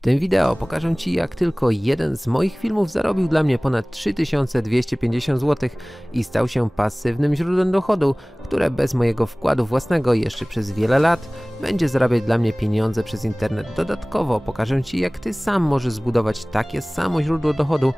W tym wideo pokażę Ci jak tylko jeden z moich filmów zarobił dla mnie ponad 3250 zł i stał się pasywnym źródłem dochodu, które bez mojego wkładu własnego jeszcze przez wiele lat będzie zarabiać dla mnie pieniądze przez internet. Dodatkowo pokażę Ci jak Ty sam możesz zbudować takie samo źródło dochodu,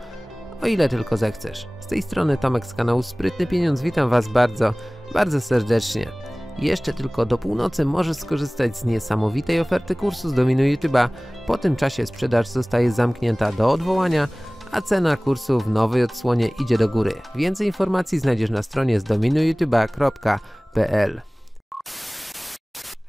o ile tylko zechcesz. Z tej strony Tomek z kanału Sprytny Pieniądz, witam Was bardzo, bardzo serdecznie. Jeszcze tylko do północy możesz skorzystać z niesamowitej oferty kursu z Dominu YouTube'a. Po tym czasie sprzedaż zostaje zamknięta do odwołania, a cena kursu w nowej odsłonie idzie do góry. Więcej informacji znajdziesz na stronie z dominuyoutube.pl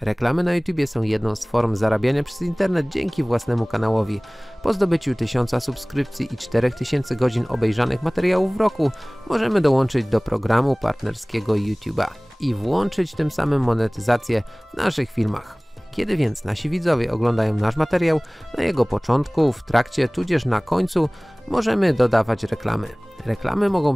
Reklamy na YouTube są jedną z form zarabiania przez internet dzięki własnemu kanałowi. Po zdobyciu 1000 subskrypcji i 4000 godzin obejrzanych materiałów w roku możemy dołączyć do programu partnerskiego YouTube'a i włączyć tym samym monetyzację w naszych filmach. Kiedy więc nasi widzowie oglądają nasz materiał, na jego początku, w trakcie, tudzież na końcu możemy dodawać reklamy. Reklamy mogą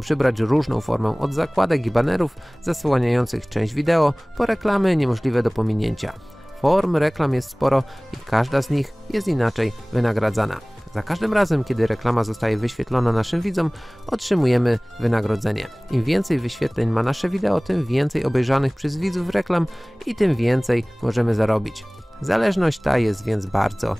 przybrać różną formę od zakładek i banerów zasłaniających część wideo po reklamy niemożliwe do pominięcia. Form reklam jest sporo i każda z nich jest inaczej wynagradzana. Za każdym razem, kiedy reklama zostaje wyświetlona naszym widzom, otrzymujemy wynagrodzenie. Im więcej wyświetleń ma nasze wideo, tym więcej obejrzanych przez widzów reklam i tym więcej możemy zarobić. Zależność ta jest więc bardzo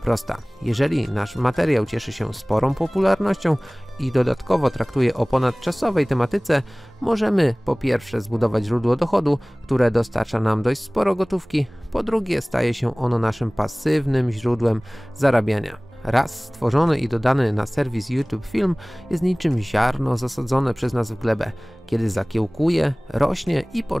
prosta. Jeżeli nasz materiał cieszy się sporą popularnością i dodatkowo traktuje o ponadczasowej tematyce, możemy po pierwsze zbudować źródło dochodu, które dostarcza nam dość sporo gotówki, po drugie staje się ono naszym pasywnym źródłem zarabiania. Raz stworzony i dodany na serwis YouTube film jest niczym ziarno zasadzone przez nas w glebę. Kiedy zakiełkuje, rośnie i po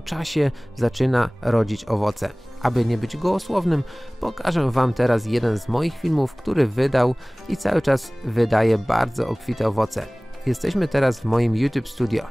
czasie zaczyna rodzić owoce. Aby nie być gołosłownym, pokażę Wam teraz jeden z moich filmów, który wydał i cały czas wydaje bardzo obfite owoce. Jesteśmy teraz w moim YouTube Studio.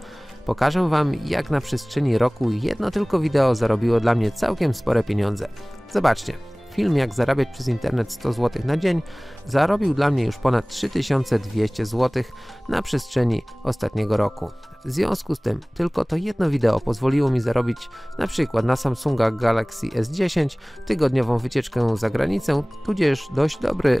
Pokażę Wam jak na przestrzeni roku jedno tylko wideo zarobiło dla mnie całkiem spore pieniądze. Zobaczcie film jak zarabiać przez internet 100 zł na dzień zarobił dla mnie już ponad 3200 zł na przestrzeni ostatniego roku. W związku z tym tylko to jedno wideo pozwoliło mi zarobić na przykład na Samsunga Galaxy S10 tygodniową wycieczkę za granicę, tudzież dość dobry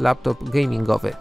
laptop gamingowy.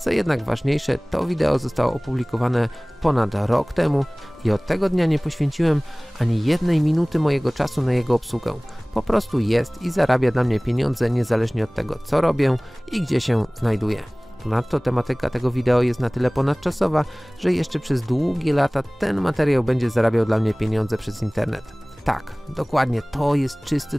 Co jednak ważniejsze, to wideo zostało opublikowane ponad rok temu i od tego dnia nie poświęciłem ani jednej minuty mojego czasu na jego obsługę. Po prostu jest i zarabia dla mnie pieniądze niezależnie od tego co robię i gdzie się znajduję. Ponadto tematyka tego wideo jest na tyle ponadczasowa, że jeszcze przez długie lata ten materiał będzie zarabiał dla mnie pieniądze przez internet. Tak, dokładnie, to jest czysty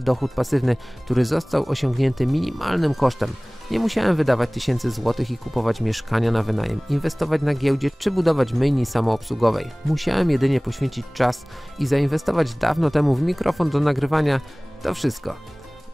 dochód pasywny, który został osiągnięty minimalnym kosztem. Nie musiałem wydawać tysięcy złotych i kupować mieszkania na wynajem, inwestować na giełdzie czy budować myjni samoobsługowej. Musiałem jedynie poświęcić czas i zainwestować dawno temu w mikrofon do nagrywania. To wszystko.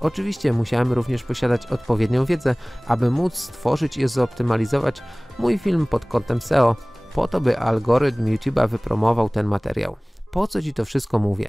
Oczywiście musiałem również posiadać odpowiednią wiedzę, aby móc stworzyć i zoptymalizować mój film pod kątem SEO, po to by algorytm YouTube'a wypromował ten materiał. Po co Ci to wszystko mówię?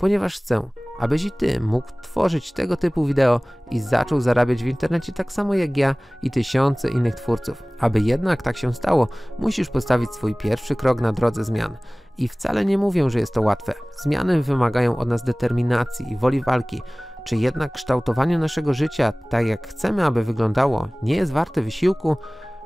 Ponieważ chcę, abyś i Ty mógł tworzyć tego typu wideo i zaczął zarabiać w internecie tak samo jak ja i tysiące innych twórców. Aby jednak tak się stało, musisz postawić swój pierwszy krok na drodze zmian. I wcale nie mówię, że jest to łatwe. Zmiany wymagają od nas determinacji i woli walki, czy jednak kształtowanie naszego życia tak jak chcemy, aby wyglądało, nie jest warte wysiłku?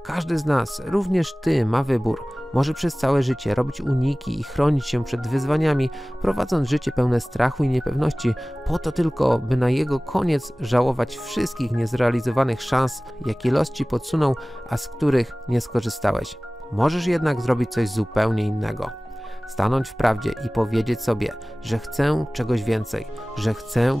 Każdy z nas, również Ty, ma wybór. Może przez całe życie robić uniki i chronić się przed wyzwaniami, prowadząc życie pełne strachu i niepewności, po to tylko, by na jego koniec żałować wszystkich niezrealizowanych szans, jakie los Ci podsunął, a z których nie skorzystałeś. Możesz jednak zrobić coś zupełnie innego stanąć w prawdzie i powiedzieć sobie, że chcę czegoś więcej, że chcę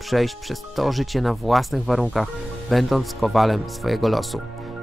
przejść przez to życie na własnych warunkach, będąc kowalem swojego losu.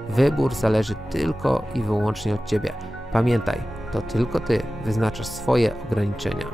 Wybór zależy tylko i wyłącznie od Ciebie. Pamiętaj, to tylko Ty wyznaczasz swoje ograniczenia.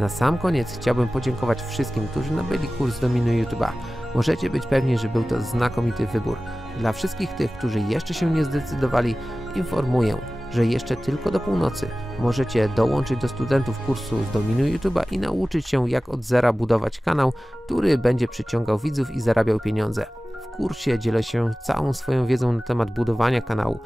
Na sam koniec chciałbym podziękować wszystkim, którzy nabyli kurs Dominuj YouTube'a. Możecie być pewni, że był to znakomity wybór. Dla wszystkich tych, którzy jeszcze się nie zdecydowali, informuję, że jeszcze tylko do północy możecie dołączyć do studentów kursu z Dominuj YouTube'a i nauczyć się jak od zera budować kanał, który będzie przyciągał widzów i zarabiał pieniądze. W kursie dzielę się całą swoją wiedzą na temat budowania kanału,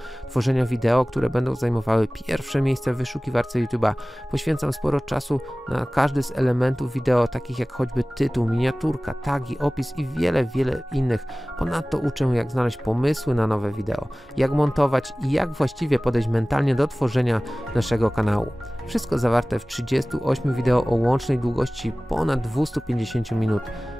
tworzenia wideo, które będą zajmowały pierwsze miejsce w wyszukiwarce YouTube'a. Poświęcam sporo czasu na każdy z elementów wideo, takich jak choćby tytuł, miniaturka, tagi, opis i wiele, wiele innych. Ponadto uczę jak znaleźć pomysły na nowe wideo, jak montować i jak właściwie podejść mentalnie do tworzenia naszego kanału. Wszystko zawarte w 38 wideo o łącznej długości ponad 250 minut.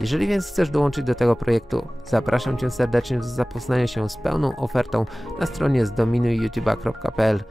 Jeżeli więc chcesz dołączyć do tego projektu, zapraszam Cię serdecznie do zapoznania się z pełną ofertą na stronie zdominujyoutube.pl.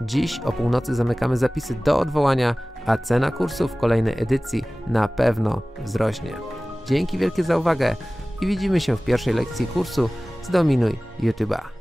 Dziś o północy zamykamy zapisy do odwołania, a cena kursu w kolejnej edycji na pewno wzrośnie. Dzięki wielkie za uwagę i widzimy się w pierwszej lekcji kursu Zdominuj YouTube'a.